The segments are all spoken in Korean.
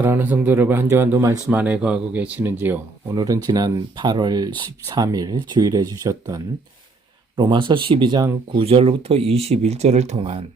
사랑하는 성도 여러분, 한 주간도 말씀 안에 거하고 계시는지요? 오늘은 지난 8월 13일 주일에 주셨던 로마서 12장 9절부터 21절을 통한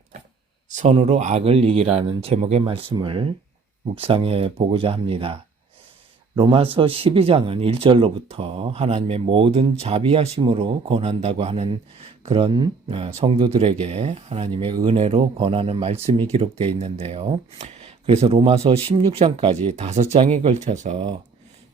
선으로 악을 이기라는 제목의 말씀을 묵상해 보고자 합니다. 로마서 12장은 1절로부터 하나님의 모든 자비하심으로 권한다고 하는 그런 어, 성도들에게 하나님의 은혜로 권하는 말씀이 기록되어 있는데요. 그래서 로마서 16장까지 다섯 장에 걸쳐서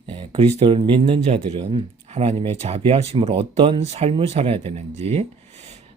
예, 그리스도를 믿는 자들은 하나님의 자비하심으로 어떤 삶을 살아야 되는지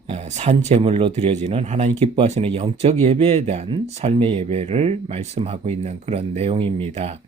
예, 산 제물로 드려지는 하나님 기뻐하시는 영적 예배에 대한 삶의 예배를 말씀하고 있는 그런 내용입니다.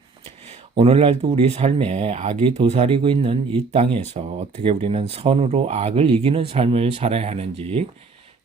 오늘날도 우리 삶에 악이 도사리고 있는 이 땅에서 어떻게 우리는 선으로 악을 이기는 삶을 살아야 하는지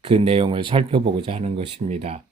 그 내용을 살펴보고자 하는 것입니다.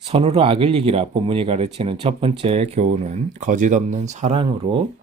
선으로 악을 이기라 본문이 가르치는 첫 번째 교훈은 거짓 없는 사랑으로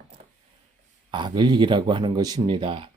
악을 이기라고 하는 것입니다.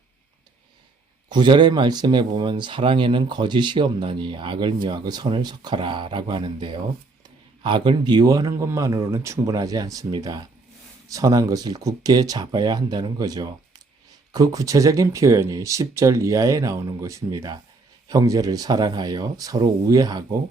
구절의 말씀에 보면 사랑에는 거짓이 없나니 악을 미워하고 선을 속하라 라고 하는데요. 악을 미워하는 것만으로는 충분하지 않습니다. 선한 것을 굳게 잡아야 한다는 거죠. 그 구체적인 표현이 10절 이하에 나오는 것입니다. 형제를 사랑하여 서로 우애하고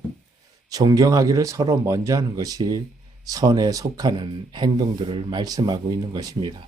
존경하기를 서로 먼저 하는 것이 선에 속하는 행동들을 말씀하고 있는 것입니다.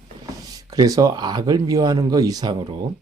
그래서 악을 미워하는 것 이상으로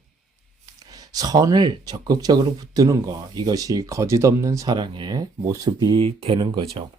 선을 적극적으로 붙드는 것, 이것이 거짓 없는 사랑의 모습이 되는 거죠.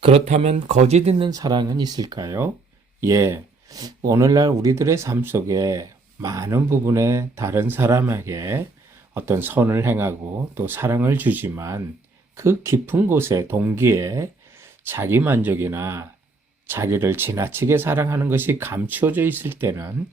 그렇다면 거짓 있는 사랑은 있을까요? 예. 오늘날 우리들의 삶 속에 많은 부분에 다른 사람에게 어떤 선을 행하고 또 사랑을 주지만 그 깊은 곳에 동기에 자기 만족이나 자기를 지나치게 사랑하는 것이 감추어져 있을 때는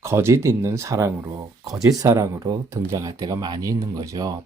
거짓 있는 사랑으로, 거짓 사랑으로 등장할 때가 많이 있는 거죠.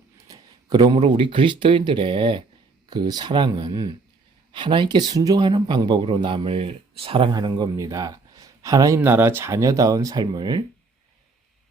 그러므로 우리 그리스도인들의 그 사랑은 하나님께 순종하는 방법으로 남을 사랑하는 겁니다. 하나님 나라 자녀다운 삶을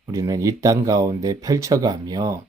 우리는 이 땅 가운데 펼쳐가며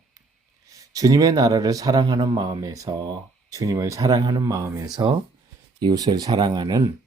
주님의 나라를 사랑하는 마음에서 주님을 사랑하는 마음에서 이웃을 사랑하는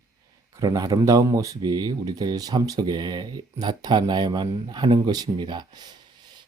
그런 아름다운 모습이 우리들 삶 속에 나타나야만 하는 것입니다.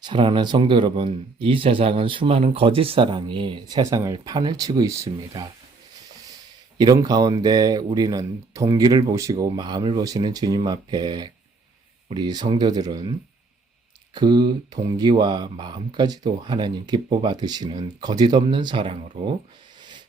사랑하는 성도 여러분, 이 세상은 수많은 거짓 사랑이 세상을 판을 치고 있습니다. 이런 가운데 우리는 동기를 보시고 마음을 보시는 주님 앞에 우리 성도들은 그 동기와 마음까지도 하나님 기뻐 받으시는 거짓 없는 사랑으로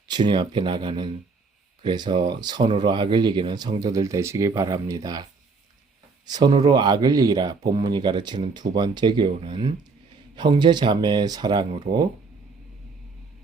주님 앞에 나가는 그래서 선으로 악을 이기는 성도들 되시기 바랍니다. 선으로 악을 이기라 본문이 가르치는 두 번째 교훈은 형제 자매의 사랑으로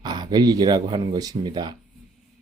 악을 이기라고 하는 것입니다.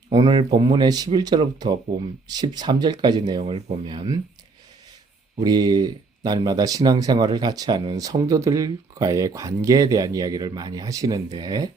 오늘 본문의 11절부터 13절까지 내용을 보면 우리 날마다 신앙생활을 같이 하는 성도들과의 관계에 대한 이야기를 많이 하시는데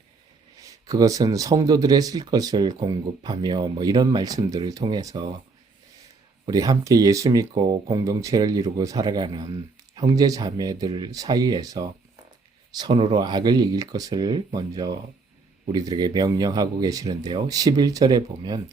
그것은 성도들의 쓸 것을 공급하며 뭐 이런 말씀들을 통해서 우리 함께 예수 믿고 공동체를 이루고 살아가는 형제 자매들 사이에서 선으로 악을 이길 것을 먼저 우리들에게 명령하고 계시는데요. 11절에 보면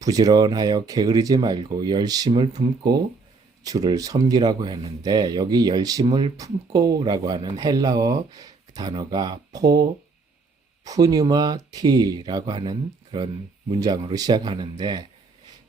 부지런하여 게으르지 말고 열심을 품고 주를 섬기라고 했는데 여기 열심을 품고라고 하는 헬라어 단어가 포 푸뉴마티라고 하는 그런 문장으로 시작하는데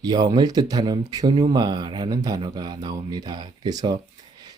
영을 뜻하는 푸뉴마라는 단어가 나옵니다. 그래서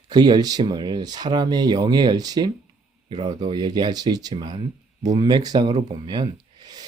그 열심을 사람의 영의 열심이라도 얘기할 수 있지만 문맥상으로 보면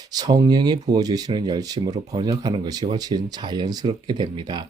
성령이 부어주시는 열심으로 번역하는 것이 훨씬 자연스럽게 됩니다.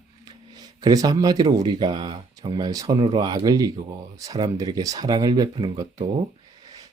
그래서 한마디로 우리가 정말 선으로 악을 이기고 사람들에게 사랑을 베푸는 것도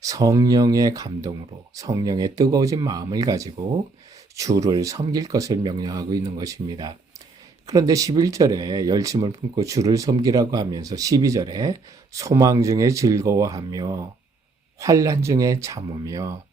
성령의 감동으로 성령의 뜨거워진 마음을 가지고 주를 섬길 것을 명령하고 있는 것입니다. 그런데 11절에 열심을 품고 주를 섬기라고 하면서 12절에 소망 중에 즐거워하며 환란 중에 참으며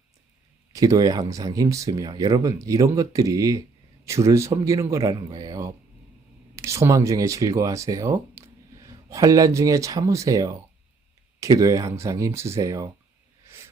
기도에 항상 힘쓰며 여러분 이런 것들이 주를 섬기는 거라는 거예요. 소망 중에 즐거워하세요. 환란 중에 참으세요. 기도에 항상 힘쓰세요.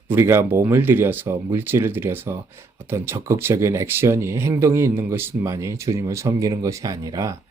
우리가 몸을 들여서 물질을 들여서 어떤 적극적인 액션이 행동이 있는 것만이 주님을 섬기는 것이 아니라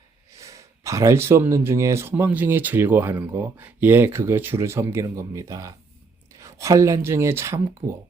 바랄 수 없는 중에 소망 중에 즐거워하는 거, 예, 그거 주를 섬기는 겁니다. 환란 중에 참고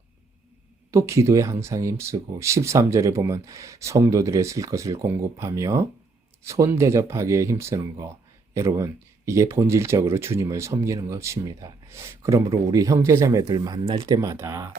또 기도에 항상 힘쓰고 13절에 보면 성도들의 쓸 것을 공급하며 손 대접하기에 힘쓰는 거. 여러분, 이게 본질적으로 주님을 섬기는 것입니다. 그러므로 우리 형제자매들 만날 때마다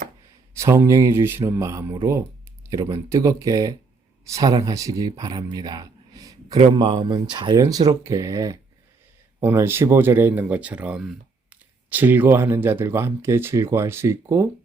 성령이 주시는 마음으로 여러분 뜨겁게 사랑하시기 바랍니다. 그런 마음은 자연스럽게 오늘 15절에 있는 것처럼 즐거워하는 자들과 함께 즐거워할 수 있고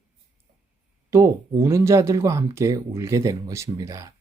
또 우는 자들과 함께 울게 되는 것입니다.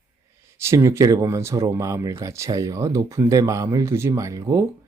16절에 보면 서로 마음을 같이하여 높은 데 마음을 두지 말고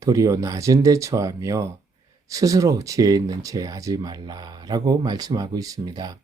도리어 낮은 데 처하며 스스로 지혜 있는 채 하지 말라라고 말씀하고 있습니다.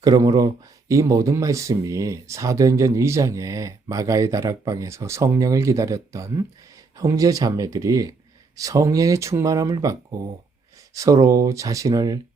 그러므로 이 모든 말씀이 사도행전 2장에 마가의 다락방에서 성령을 기다렸던 형제 자매들이 성령의 충만함을 받고 서로 자신을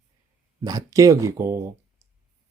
낮게 여기고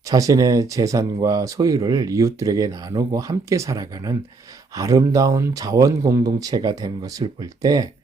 자신의 재산과 소유를 이웃들에게 나누고 함께 살아가는 아름다운 자원 공동체가 된 것을 볼 때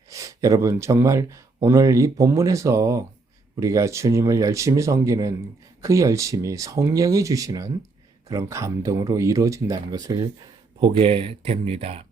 여러분 정말 오늘 이 본문에서 우리가 주님을 열심히 섬기는 그 열심이 성령이 주시는 그런 감동으로 이루어진다는 것을 보게 됩니다.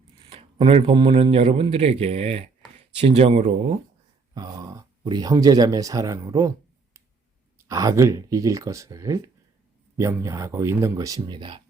오늘 본문은 여러분들에게 진정으로 어, 우리 형제자매 사랑으로 악을 이길 것을 명령하고 있는 것입니다.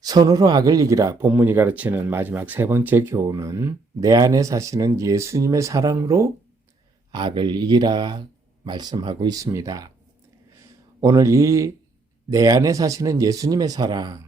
선으로 악을 이기라 본문이 가르치는 마지막 세 번째 교훈은 내 안에 사시는 예수님의 사랑으로 악을 이기라 말씀하고 있습니다. 오늘 이 내 안에 사시는 예수님의 사랑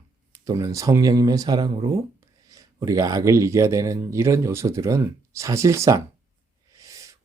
또는 성령님의 사랑으로 우리가 악을 이겨야 되는 이런 요소들은 사실상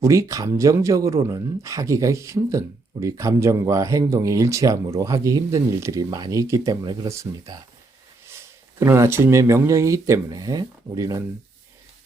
우리 감정적으로는 하기가 힘든 우리 감정과 행동이 일치함으로 하기 힘든 일들이 많이 있기 때문에 그렇습니다. 그러나 주님의 명령이기 때문에 우리는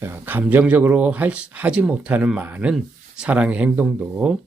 어, 감정적으로 하지 못하는 많은 사랑의 행동도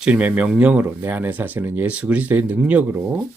주님의 명령으로 내 안에 사시는 예수 그리스도의 능력으로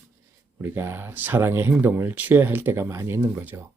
우리가 사랑의 행동을 취해야 할 때가 많이 있는 거죠.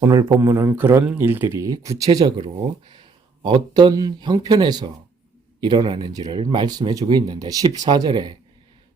오늘 본문은 그런 일들이 구체적으로 어떤 형편에서 일어나는지를 말씀해 주고 있는데 14절에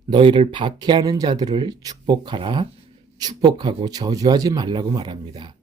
너희를 박해하는 자들을 축복하라 축복하고 저주하지 말라고 말합니다.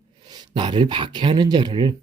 나를 박해하는 자를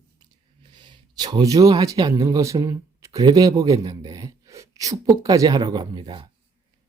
저주하지 않는 것은 그래도 해보겠는데 축복까지 하라고 합니다.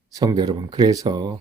성도 여러분, 그래서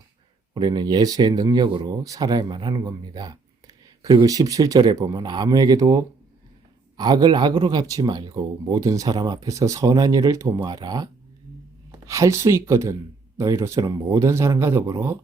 우리는 예수의 능력으로 살아야만 하는 겁니다. 그리고 17절에 보면 아무에게도 악을 악으로 갚지 말고 모든 사람 앞에서 선한 일을 도모하라. 할 수 있거든 너희로서는 모든 사람과 더불어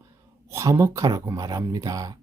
화목하라고 말합니다.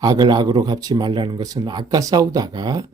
악을 악으로 갚지 말라는 것은 악과 싸우다가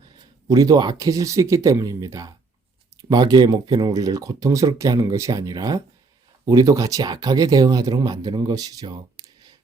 우리도 악해질 수 있기 때문입니다. 마귀의 목표는 우리를 고통스럽게 하는 것이 아니라 우리도 같이 악하게 대응하도록 만드는 것이죠.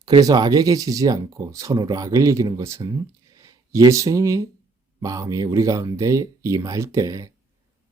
그래서 악에게 지지 않고 선으로 악을 이기는 것은 예수님이 마음이 우리 가운데 임할 때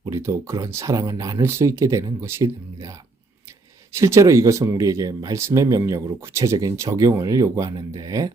우리도 그런 사랑을 나눌 수 있게 되는 것이 됩니다. 실제로 이것은 우리에게 말씀의 명령으로 구체적인 적용을 요구하는데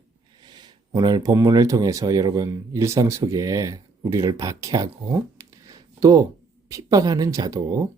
오늘 본문을 통해서 여러분 일상 속에 우리를 박해하고 또 핍박하는 자도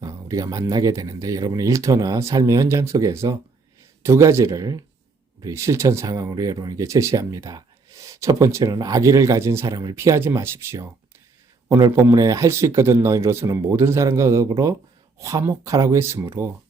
어, 우리가 만나게 되는데 여러분의 일터나 삶의 현장 속에서 두 가지를 우리 실천 상황으로 여러분에게 제시합니다. 첫 번째는 악의를 가진 사람을 피하지 마십시오. 오늘 본문에 할 수 있거든 너희로서는 모든 사람과 더불어 화목하라고 했으므로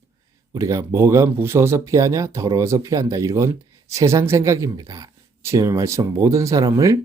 우리가 뭐가 무서워서 피하냐? 더러워서 피한다. 이건 세상 생각입니다. 주님의 말씀 모든 사람을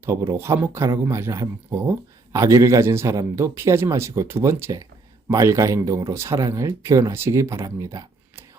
더불어 화목하라고 말하고 악의를 가진 사람도 피하지 마시고 두 번째 말과 행동으로 사랑을 표현하시기 바랍니다.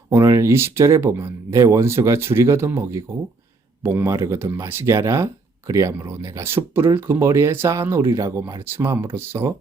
오늘 20절에 보면 내 원수가 줄이거든 먹이고 목마르거든 마시게 하라 그리함으로 내가 숯불을 그 머리에 쌓아 놓으리라고 말씀함으로써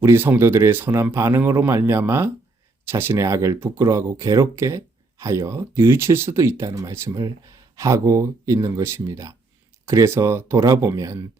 우리 성도들의 선한 반응으로 말미암아 자신의 악을 부끄러워하고 괴롭게 하여 뉘우칠 수도 있다는 말씀을 하고 있는 것입니다. 그래서 돌아보면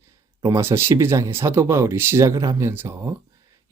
로마서 12장에 사도 바울이 시작을 하면서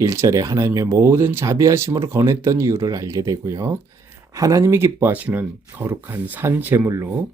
1절에 하나님의 모든 자비하심으로 권했던 이유를 알게 되고요. 하나님이 기뻐하시는 거룩한 산 제물로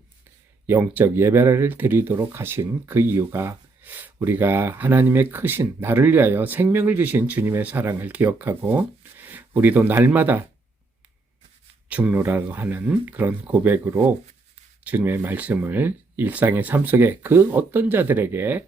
영적 예배를 드리도록 하신 그 이유가 우리가 하나님의 크신 나를 위하여 생명을 주신 주님의 사랑을 기억하고 우리도 날마다 죽노라고 하는 그런 고백으로 주님의 말씀을 일상의 삶 속에 그 어떤 자들에게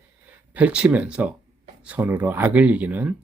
펼치면서 선으로 악을 이기는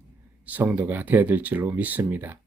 성도가 되어야 될 줄로 믿습니다.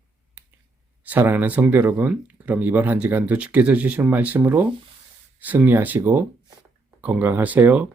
사랑하는 성도 여러분, 그럼 이번 한 주간도 주께서 주신 말씀으로 승리하시고 건강하세요.